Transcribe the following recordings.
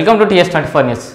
Welcome to TS twenty four news.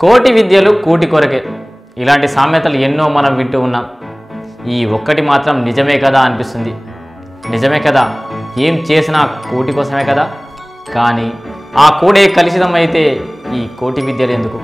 కోటి విద్యలు కూటి కొరకే. ఇలాంటి సామెతలు ఎన్నో మనం వింటూ ఉన్నాం. ఈ ఒక్కటి మాత్రం నిజమే కదా అనిపిస్తుంది. నిజమే కదా? ఏం చేసినా కోటి కోసమే కదా? కానీ ఆ కోడే కలుషితం అయితే ఈ కోటి విద్యలు ఎందుకు?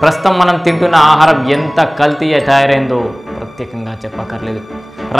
ప్రస్తుతం మనం తింటున్న ఆహారం ఎంత కల్తీ తయారైందో ప్రత్యేకంగా చెప్పక్కర్లేదు.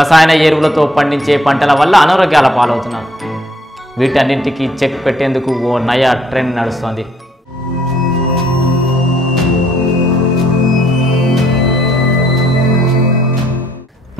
రసాయన ఎరువులతో పండించే పంటల వల్ల అనారోగ్యాల పాలవుతున్నారు వీటన్నింటికి చెక్ పెట్టేందుకు ఓ నయా ట్రెండ్ నడుస్తోంది.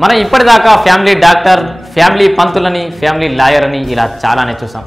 మనం ఇప్పటిదాకా ఫ్యామిలీ డాక్టర్ ఫ్యామిలీ పంతులని ఫ్యామిలీ లాయర్ అని ఇలా చాలానే చూసాం.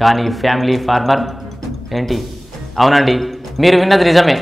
కానీ ఫ్యామిలీ ఫార్మర్ ఏంటి? అవునండి మీరు విన్నది నిజమే.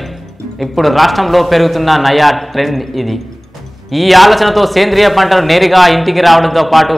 ఇప్పుడు రాష్ట్రంలో పెరుగుతున్న నయా ట్రెండ్ ఇది. ఈ ఆలోచనతో సేంద్రియ పంటలు నేరుగా ఇంటికి రావడంతో పాటు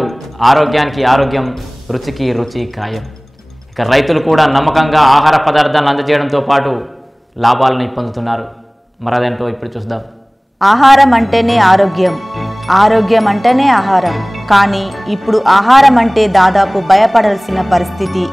ఆరోగ్యానికి ఆరోగ్యం రుచికి రుచి ఖాయం. ఇక రైతులు కూడా నమ్మకంగా ఆహార పదార్థాలను అందజేయడంతో పాటు లాభాలను పొందుతున్నారు. మరదేంటో ఇప్పుడు చూద్దాం. ఆహారం అంటేనే ఆరోగ్యం. ఆరోగ్యం అంటేనే ఆహారం. కానీ ఇప్పుడు ఆహారం అంటే దాదాపు భయపడాల్సిన పరిస్థితి.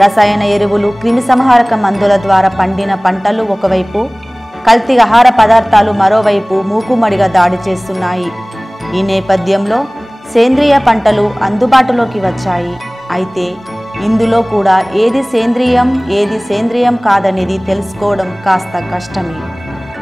రసాయన ఎరువులు క్రిమిసంహారక మందుల ద్వారా పండిన పంటలు ఒకవైపు కల్తీ ఆహార పదార్థాలు మరోవైపు మూకుమడిగా దాడి చేస్తున్నాయి. ఈ నేపథ్యంలో సేంద్రియ పంటలు అందుబాటులోకి వచ్చాయి. అయితే ఇందులో కూడా ఏది సేంద్రియం ఏది సేంద్రియం కాదనేది తెలుసుకోవడం కాస్త కష్టమే.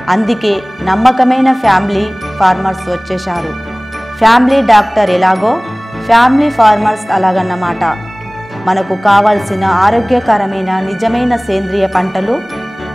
అందుకే నమ్మకమైన ఫ్యామిలీ ఫార్మర్స్ వచ్చేశారు. ఫ్యామిలీ డాక్టర్ ఎలాగో? ఫ్యామిలీ ఫార్మర్స్ అలాగన్నమాట. మనకు కావాల్సిన ఆరోగ్యకరమైన నిజమైన సేంద్రియ పంటలు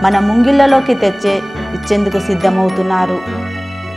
మన ముంగిళ్ళలోకి తెచ్చే ఇచ్చేందుకు సిద్ధమవుతున్నారు.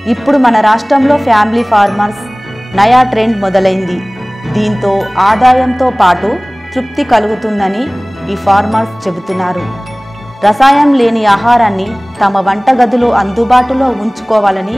ఇప్పుడు మన రాష్ట్రంలో ఫ్యామిలీ ఫార్మర్స్ నయా ట్రెండ్ మొదలైంది. దీంతో ఆదాయంతో పాటు తృప్తి కలుగుతుందని ఈ ఫార్మర్స్ చెబుతున్నారు. రసాయనం లేని ఆహారాన్ని తమ వంటగదిలో అందుబాటులో ఉంచుకోవాలని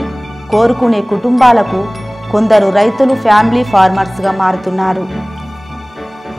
కోరుకునే కుటుంబాలకు కొందరు రైతులు ఫ్యామిలీ ఫార్మర్స్గా మారుతున్నారు.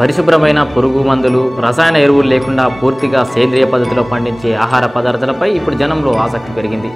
పరిశుభ్రమైన పురుగు మందులు రసాయన ఎరువులు లేకుండా పూర్తిగా సేంద్రియ పద్ధతిలో పండించే ఆహార పదార్థాలపై ఇప్పుడు జనంలో ఆసక్తి పెరిగింది.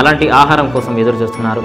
అలాంటి ఆహారం కోసం ఎదురు చూస్తున్నారు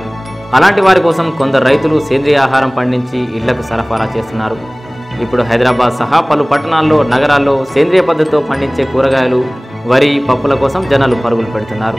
అలాంటి వారి కోసం కొందరు రైతులు సేంద్రియ ఆహారం పండించి ఇళ్ళకు సరఫరా చేస్తున్నారు. ఇప్పుడు హైదరాబాద్ సహా పలు పట్టణాల్లో నగరాల్లో సేంద్రియ పద్ధతితో పండించే కూరగాయలు వరి పప్పుల కోసం జనాలు పరుగులు పెడుతున్నారు.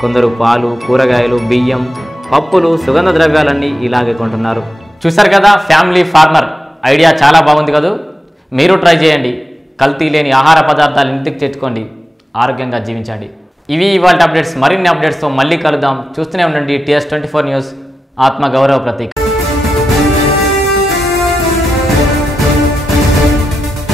కొందరు పాలు కూరగాయలు బియ్యం పప్పులు సుగంధ ద్రవ్యాలన్నీ ఇలాగే కొంటున్నారు. చూశారు కదా ఫ్యామిలీ ఫార్మర్. ఐడియా చాలా బాగుంది కదూ? మీరు ట్రై చేయండి. కల్తీ లేని ఆహార పదార్థాలు ఇంటికి తెచ్చుకోండి. ఆరోగ్యంగా జీవించండి. ఇవి ఇవాళ అప్డేట్స్. మరిన్ని అప్డేట్స్తో మళ్ళీ కలుద్దాం. చూస్తూనే ఉండండి టీఎస్ ట్వంటీ ఫోర్ న్యూస్. आत्मगौरव प्रतीक।